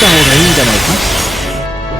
た方がいいんじゃないか？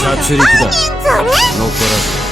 殺戮だ残らず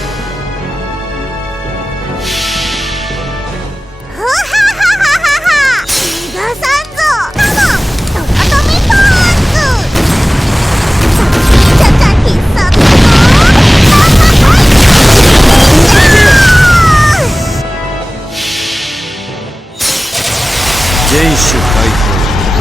全種解放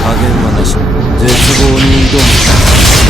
加減はなし絶望に挑むよし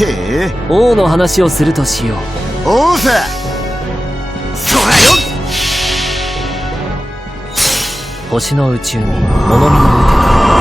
へえ王の話をするとしよう。おうさそらよ星の宇宙に物見の腕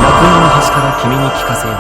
楽園の端から君に聞かせよう。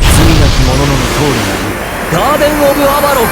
罪なき者の通るなりガーデン・オブ・アバロン。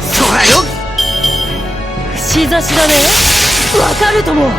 そらよ串刺しだね。わかるとも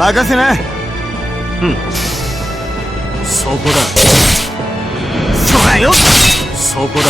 任せな。あそこだ。そらよ。そこだ。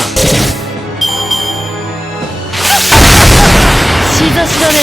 串刺しだね。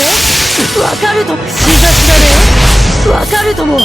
わかると串刺しだね。わかるとも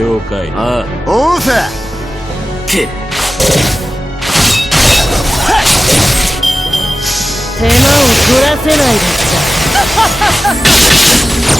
了解。あおうさけ。手間を取らせないでち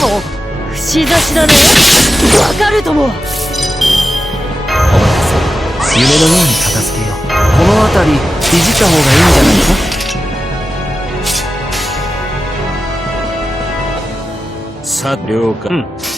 ゃ。もう串刺しだね。わかるとも。お前さん夢のように片付けよう。この辺りいじった方がいいんじゃないかさ了解。うん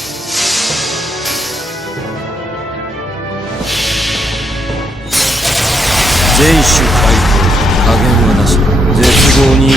全種解放。加減はなし。絶望に挑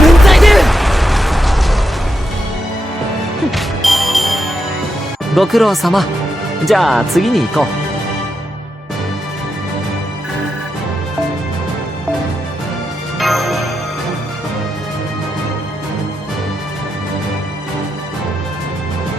分際でご苦労様。じゃあ次に行こう。